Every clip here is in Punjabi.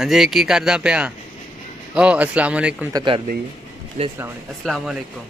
ਹਾਂਜੀ ਕੀ ਕਰਦਾ ਪਿਆ ਓ ਅਸਲਾਮ ਵਾਲੇਕੁਮ ਤਾਂ ਕਰ ਦਈਏ ਲੈ ਅਸਲਾਮ ਵਾਲੇਕੁਮ ਅਸਲਾਮ ਵਾਲੇਕੁਮ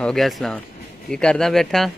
ਹੋ ਗਿਆ ਸਲਾਮ ਕੀ ਕਰਦਾ ਬੈਠਾ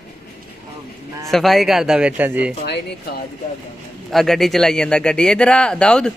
ਸਫ਼ਾਈ ਕਰਦਾ ਬੈਠਾ ਜੀ ਭਾਈ ਨੇ ਖਾਜ ਕਰਦਾ ਆ ਗੱਡੀ ਚਲਾਈ ਜਾਂਦਾ ਗੱਡੀ ਇਧਰ ਆ ਦਾਊਦ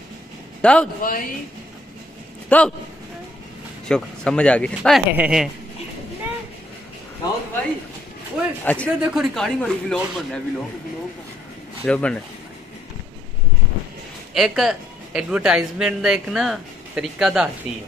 ਦਾਊਦ ਭਾਈ ਦਾਊਦ ਸ਼ੁਕ ਸਮਝ ਆ ਗਈ ਆਏ ਆਉਂ ਭਾਈ ਓਏ ਅੱਛਾ। ਅੱਛਾ ਦੇਖੋ ਰਿਕਾਰਡਿੰਗ ਹੋ ਰਹੀ ਵਲੌਗ ਬਣ ਰਿਹਾ ਵਲੌਗ ਵਲੌਗ ਰੋਬਨ ਇੱਕ ਐਡਵਰਟਾਈਜ਼ਮੈਂਟ ਦਾ ਇੱਕ ਨਾ ਤਰੀਕਾ ਦੱਸਦੀ ਹੈ।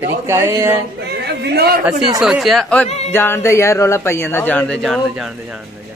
ਤਰੀਕਾ ਇਹ ਹੈ ਅਸੀਂ ਸੋਚਿਆ ਓਏ ਜਾਣਦੇ ਯਾਰ ਰੋਲਾ ਪਈ ਜਾਂਦਾ ਜਾਣਦੇ ਜਾਣਦੇ ਜਾਣਦੇ ਜਾਣਦੇ।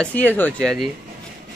ਅਸੀਂ ਇਹ ਸੋਚਿਆ ਜੀ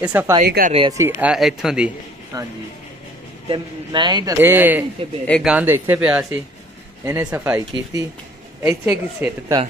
ਇਹ ਸਫ਼ਾਈ ਕਰ ਰਹੇ ਸੀ ਇੱਥੋਂ ਦੀ। ਹਾਂਜੀ। ਤੇ ਮੈਂ ਹੀ ਦੱਸਿਆ ਇਹ ਇਹ ਗੰਦ ਇੱਥੇ ਪਿਆ ਸੀ ਇਹਨੇ ਸਫ਼ਾਈ ਕੀਤੀ ਇੱਥੇ ਕੀ ਸਿੱਟਤਾ?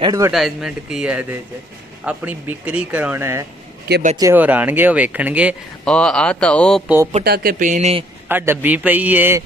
ਐਡਵਰਟਾਈਜ਼ਮੈਂਟ ਕੀ ਹੈ ਇਹਦੇ 'ਚ ਆਪਣੀ ਵਿਕਰੀ ਕਰਾਉਣਾ ਹੈ ਕਿ ਬੱਚੇ ਹੋਰ ਆਣਗੇ ਉਹ ਵੇਖਣਗੇ ਉਹ ਆ ਤਾਂ ਉਹ ਪੋਪ ਟਾਕੇ ਪਏ ਨੇ ਆ ਡੱਬੀ ਪਈ ਏ।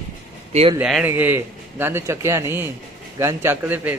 ਤੇ ਉਹ ਲੈਣਗੇ। ਗੰਦ ਚੱਕਿਆ ਨਹੀਂ ਗੰਦ ਚੱਕਦੇ ਪਏ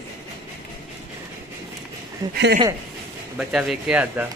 ਬੱਚਾ ਵੇਖ ਕੇ ਆਦਾ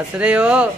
ਹੱਸ ਰਹੇ ਹੋ?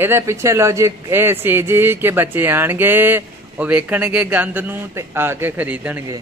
ਇਹਦੇ ਪਿੱਛੇ ਲੌਜੀਕ ਇਹ ਸੀ ਜੀ ਕਿ ਬੱਚੇ ਆਣਗੇ ਉਹ ਵੇਖਣਗੇ ਗੰਦ ਨੂੰ ਤੇ ਆ ਕੇ ਖਰੀਦਣਗੇ।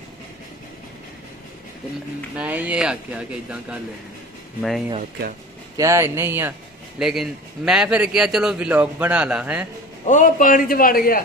ਮੈਂ ਇਹ ਆਖਿਆ ਕਿ ਇਦਾਂ ਕਰ ਲੈਣਾ ਮੈਂ ਹੀ ਆਖਿਆ, ਕਿਆ ਨਹੀਂ ਆ? ਲੇਕਿਨ ਮੈਂ ਫਿਰ ਕਿਹਾ, ਚਲੋ ਵਲੌਗ ਬਣਾ ਲਾ, ਹੈ। ਉਹ ਪਾਣੀ ਚ ਵੜ ਗਿਆ।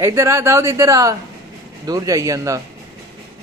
ਇੱਧਰ ਆ, ਦਾਊਦ, ਇੱਧਰ ਆ। ਦੂਰ ਜਾਈ ਜਾਂਦਾ।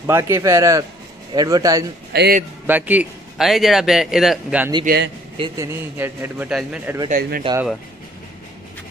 ਬਾਕੀ ਫਿਰ ਐਡਵਰਟਾਈਜ਼ ਇਹ ਬਾਕੀ ਇਹ ਜਿਹੜਾ ਪਿਆ, ਇਹਦਾ ਗਾਂਧੀ ਪਿਆ, ਇਹ ਤੇ ਨਹੀਂ ਐਡਵਰਟਾਈਜ਼ਮੈਂਟ ਐਡਵਰਟਾਈਜ਼ਮੈਂਟ ਆ ਵਾ।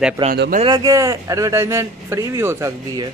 ਰੈਪਰਾਂ ਤੋਂ ਮਤਲਬ ਕਿ ਐਡਵਰਟਾਈਜ਼ਮੈਂਟ ਫ੍ਰੀ ਵੀ ਹੋ ਸਕਦੀ ਹੈ।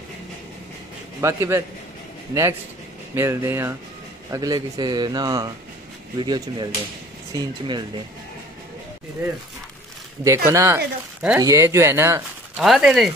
ਬਾਕੀ ਫਿਰ ਨੈਕਸਟ ਮਿਲਦੇ ਆ ਅਗਲੇ ਕਿਸੇ ਨਾ वीडियो च मिलते सीन च मिलते देखो ना ये जो है ना आ दे दे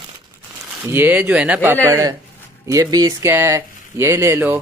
ये जो है ना पापड़ ये बीस का है ये ले लो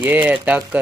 ये है तक।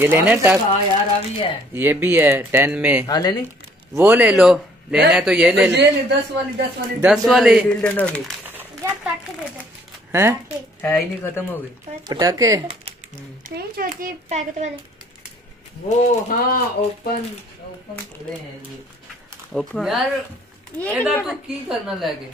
ये लेना है तक? यार अभी है। ये भी है टेन में। हाँ लेनी वो ले लो लेना है तो ये ले तो लो। दस वाली दस वाली दस वाली। होगी। है ही नहीं खत्म हो गई। पटाखे? नहीं छोटी पैकेट वाले। वो हाँ ओपन ओपन खुले हैं ये। ओपन यार ये ना तो की करना लगे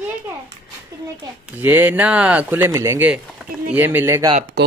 ये क्या कितने क्या ये ना खुले मिलेंगे। ये मिलेगा आपको।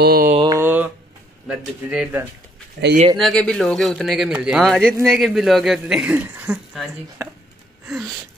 ये जितने के भी लोगे उतने के मिल जाएँगे। हाँ जितने के भी लोगे उतने हाँ जी।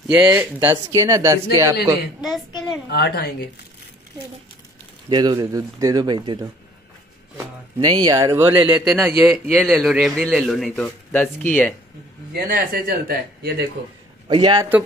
ये दस के ना दस के आपको। दस के लेने। आठ आएँगे। दे दो दे दो दे दो भाई दे दो। नहीं यार वो ले लेते ना ये ये ले लो रेबड़ी ले लो नहीं तो दस की है। ये ना ऐसे चलता है ये देखो। और यार तो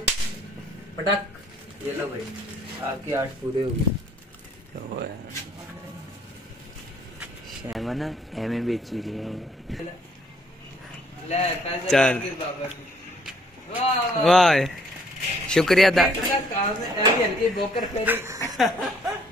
पटक। ये लो भाई आपके आठ पूरे हो गए। शैमा ना एम बेची रही है। चल। वाह। शुक्रिया दा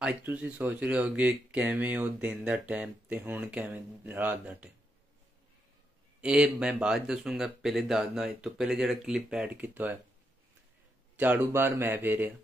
ਅੱਜ ਤੁਸੀਂ ਸੋਚ ਰਹੇ ਹੋਗੇ ਕਿਵੇਂ ਉਹ ਦਿਨ ਦਾ ਟਾਈਮ ਤੇ ਹੁਣ ਕਿਵੇਂ ਰਾਤ ਦਾ ਟਾਈਮ ਇਹ ਮੈਂ ਬਾਅਦ 'ਚ ਦੱਸੂਗਾ, ਪਹਿਲੇ ਦੱਸਦਾ ਇਹ ਤੋਂ ਪਹਿਲੇ ਜਿਹੜਾ ਕਲਿੱਪ ਐਡ ਕੀਤਾ ਹੋਇਆ। ਝਾੜੂ ਬਾਰ ਮੈਂ ਫੇਰਿਆ।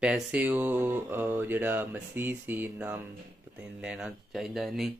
ਪੈਸੇ ਉਹ ਜਿਹੜਾ ਮਸੀਹ ਸੀ, ਨਾਮ ਪਤਾ ਨਹੀਂ ਲੈਣਾ ਚਾਹੀਦਾ ਨਹੀਂ,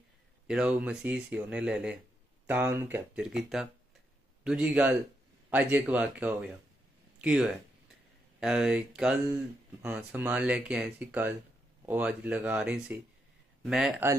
ਜਿਹੜਾ ਉਹ ਮਸੀਹ ਸੀ, ਉਹਨੇ ਲੈ ਲਏ ਤਾਂ ਉਹਨੂੰ ਕੈਪਚਰ ਕੀਤਾ। ਦੂਜੀ ਗੱਲ, ਅੱਜ ਇੱਕ ਵਾਕਿਆ ਹੋਇਆ ਕੀ ਹੋਇਆ? ਕੱਲ ਹਾਂ, ਸਮਾਨ ਲੈ ਕੇ ਆਏ ਸੀ ਕੱਲ ਉਹ ਅੱਜ ਲਗਾ ਰਹੀ ਸੀ। ਮੈਂ ਆ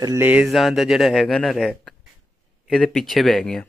ਲੇਜ਼ਾਂ ਦਾ ਜਿਹੜਾ ਹੈਗਾ ਨਾ ਰੈਕ, ਇਹਦੇ ਪਿੱਛੇ ਬਹਿ ਗਿਆ।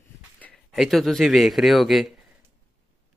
ਇੱਥੋਂ ਤੁਸੀਂ ਵੇਖ ਰਹੇ ਹੋਗੇ,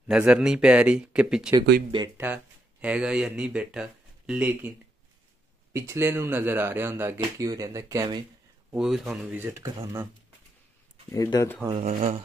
ਨਜ਼ਰ ਨਹੀਂ ਪੈ ਰਹੀ ਕਿ ਪਿੱਛੇ ਕੋਈ ਬੈਠਾ ਹੈਗਾ ਜਾਂ ਨਹੀਂ ਬੈਠਾ, ਲੇਕਿਨ ਪਿਛਲੇ ਨੂੰ ਨਜ਼ਰ ਆ ਰਿਹਾ ਹੁੰਦਾ, ਅੱਗੇ ਕੀ ਹੋ ਰਿਹਾ ਕਿਵੇਂ, ਉਹ ਵੀ ਤੁਹਾਨੂੰ ਵਿਜ਼ਿਟ ਕਰਾਉਣਾ। ਇਹਦਾ ਤੁਹਾਨੂੰ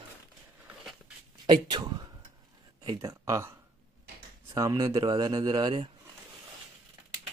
ਇੱਥੋਂ, ਇਦਾਂ ਆ ਸਾਹਮਣੇ ਦਰਵਾਜ਼ਾ ਨਜ਼ਰ ਆ ਰਿਹਾ।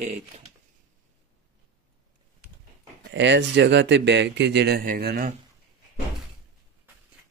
ਇਹ ਇੱਥੋਂ। ਇਸ ਜਗ੍ਹਾ ਤੇ ਬੈਠ ਕੇ ਜਿਹੜਾ ਹੈਗਾ ਨਾ,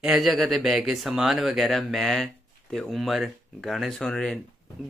ਇਸ ਜਗ੍ਹਾ ਤੇ ਬਹਿ ਕੇ ਸਮਾਨ ਵਗੈਰਾ ਮੈਂ ਤੇ ਉਮਰ ਗਾਣੇ ਸੁਣ ਰਹੇ,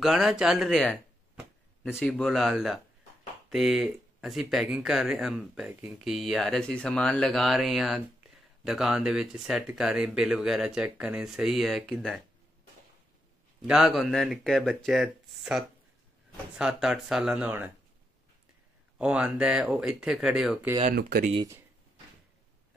ਗਾਣਾ ਚੱਲ ਰਿਹਾ ਹੈ, ਨਸੀਬੋ ਲਾਲ ਦਾ। ਤੇ ਅਸੀਂ ਪੈਕਿੰਗ ਕਰ ਰਹੇ ਹਾਂ ਪੈਕਿੰਗ ਕੀ ਯਾਰ, ਅਸੀਂ ਸਮਾਨ ਲਗਾ ਰਹੇ ਹਾਂ, ਦੁਕਾਨ ਦੇ ਵਿੱਚ ਸੈੱਟ ਕਰ ਰਹੇ ਬਿੱਲ ਵਗੈਰਾ ਚੈੱਕ ਕਰਨੇ ਸਹੀ ਹੈ ਕਿਦਾਂ ਗਾਹਕ ਹੁੰਦਾ ਨਿੱਕਾ ਬੱਚਾ 7 7-8 ਸਾਲਾਂ ਦਾ ਹੋਣਾ ਉਹ ਆਂਦਾ ਉਹ ਇੱਥੇ ਖੜੇ ਹੋ ਕੇ ਆ ਨੁਕਰੀ 'ਚ।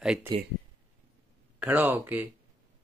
ਇੱਥੇ। ਖੜਾ ਹੋ ਕੇ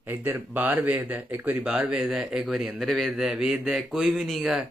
ਇੱਧਰ ਬਾਹਰ ਵੇਖਦਾ ਇੱਕ ਵਾਰੀ ਬਾਹਰ ਵੇਖਦਾ ਇੱਕ ਵਾਰੀ ਅੰਦਰ ਵੇਖਦਾ ਹੈ, ਵੇਖਦਾ ਕੋਈ ਵੀ ਨਹੀਂਗਾ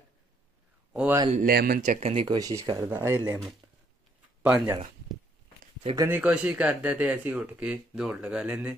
ਉਹ ਆ ਲੈਮਨ ਚੱਕਣ ਦੀ ਕੋਸ਼ਿਸ਼ ਕਰਦਾ ਇਹ ਲੈਮਨ ਪੰਜ ਵਾਲਾ। ਚੱਕਣ ਦੀ ਕੋਸ਼ਿਸ਼ ਕਰਦਾ ਤੇ ਅਸੀਂ ਉੱਠ ਕੇ ਦੌੜ ਲਗਾ ਲੈਂਦੇ।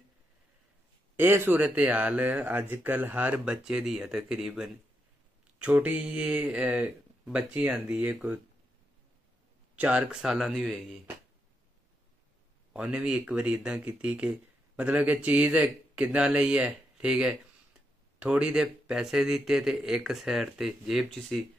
ਇਹ ਸੂਰਤ ਹਾਲ ਅੱਜ ਕੱਲ ਹਰ ਬੱਚੇ ਦੀ ਹੈ ਤਕਰੀਬਨ। ਛੋਟੀ ਜਿਹੀ ਬੱਚੀ ਆਂਦੀ ਹੈ ਕੋਈ 4 ਸਾਲਾਂ ਦੀ ਹੋਏਗੀ। ਉਹਨੇ ਵੀ ਇੱਕ ਵਾਰੀ ਇਦਾਂ ਕੀਤੀ ਕਿ ਮਤਲਬ ਕਿ ਚੀਜ਼ ਕਿੱਦਾਂ ਲਈ ਹੈ, ਠੀਕ ਹੈ। ਥੋੜੀ ਦੇ ਪੈਸੇ ਦਿੱਤੇ ਤੇ ਇੱਕ ਸਾਈਡ ਤੇ ਜੇਬ 'ਚ ਸੀ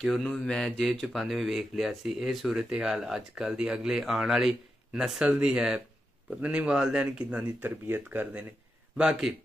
ਤੇ ਉਹਨੂੰ ਵੀ ਮੈਂ ਜੇਬ 'ਚ ਪਾਉਂਦੇ ਹੋਏ ਵੇਖ ਲਿਆ ਸੀ। ਇਹ ਸੂਰਤ ਹਾਲ ਅੱਜ ਕੱਲ ਦੀ ਅਗਲੇ ਆਉਣ ਵਾਲੀ ਨਸਲ ਦੀ ਹੈ। ਪਤਾ ਨਹੀਂ ਵਾਲਦੈਨ ਕਿਦਾਂ ਦੀ ਤਰਬੀਅਤ ਕਰਦੇ ਨੇ। ਬਾਕੀ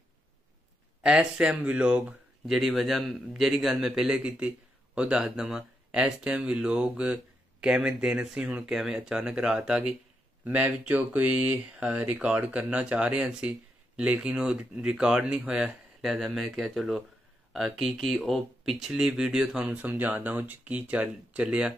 ਇਸ ਟਾਈਮ ਵੀ ਵਲੌਗ ਜਿਹੜੀ ਵਜ੍ਹਾ ਜਿਹੜੀ ਗੱਲ ਮੈਂ ਪਹਿਲੇ ਕੀਤੀ, ਉਹ ਦੱਸ ਦਵਾਂ। ਇਸ ਟਾਈਮ ਵੀ ਵਲੌਗ ਕਿਵੇਂ ਦਿਨ ਸੀ, ਹੁਣ ਕਿਵੇਂ ਅਚਾਨਕ ਰਾਤ ਆ ਗਈ। ਮੈਂ ਵਿੱਚੋਂ ਕੋਈ ਰਿਕਾਰਡ ਕਰਨਾ ਚਾਹ ਰਿਹਾ ਸੀ, ਲੇਕਿਨ ਉਹ ਰਿਕਾਰਡ ਨਹੀਂ ਹੋਇਆ। ਲਿਆਦਾ ਮੈਂ ਕਿਹਾ, ਚਲੋ ਕੀ ਕੀ ਉਹ ਪਿਛਲੀ ਵੀਡੀਓ ਤੁਹਾਨੂੰ ਸਮਝਾਉਂਦਾ, ਉਹ ਚ ਕੀ ਚੱਲ, ਚੱਲਿਆ?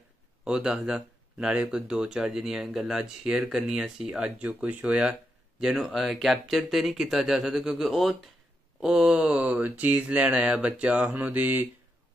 ਉਹ ਦੱਸਦਾ, ਨਾਲੇ ਕੋਈ ਦੋ ਚਾਰ ਜਿਹੜੀਆਂ ਗੱਲਾਂ ਸ਼ੇਅਰ ਕਰਨੀਆਂ ਸੀ, ਅੱਜ ਜੋ ਕੁਝ ਹੋਇਆ, ਜਿਹਨੂੰ ਕੈਪਚਰ ਤੇ ਨਹੀਂ ਕੀਤਾ ਜਾ ਸਕਦਾ, ਕਿਉਂਕਿ ਉਹ ਉਹ ਚੀਜ਼ ਲੈਣ ਆਇਆ ਬੱਚਾ, ਹੁਣ ਉਹਦੀ,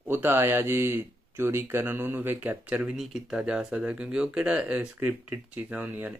ਉਹ ਤਾਂ ਆਇਆ ਜੀ ਚੋਰੀ ਕਰਨ ਉਹਨੂੰ ਫਿਰ ਕੈਪਚਰ ਵੀ ਨਹੀਂ ਕੀਤਾ ਜਾ ਸਕਦਾ ਕਿਉਂਕਿ ਉਹ ਕਿਹੜਾ ਸਕ੍ਰਿਪਟਡ ਚੀਜ਼ਾਂ ਹੁੰਦੀਆਂ ਨੇ।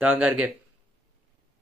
ਤਾਂ ਕਰਕੇ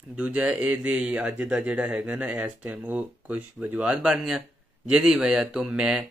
ਦੂਜਾ ਇਹਦੇ ਅੱਜ ਦਾ ਜਿਹੜਾ ਹੈਗਾ ਨਾ, ਇਸ ਟਾਈਮ ਉਹ ਕੁਝ ਵਜੂਦ ਬਣ ਗਿਆ, ਜਿਹਦੀ ਵਜ੍ਹਾ ਤੋਂ ਮੈਂ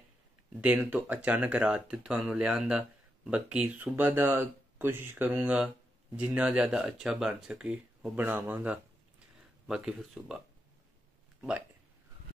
ਦਿਨ ਤੋਂ ਅਚਾਨਕ ਰਾਤ ਤੇ ਤੁਹਾਨੂੰ ਲਿਆਂਦਾ ਬਾਕੀ ਸਵੇਰ ਦਾ ਕੋਸ਼ਿਸ਼ ਕਰੂੰਗਾ, ਜਿੰਨਾ ਜ਼ਿਆਦਾ ਅੱਛਾ ਬਣ ਸਕੇ ਉਹ ਬਣਾਵਾਂਗਾ। ਬਾਕੀ ਫਿਰ ਸਵੇਰ। ਬਾਏ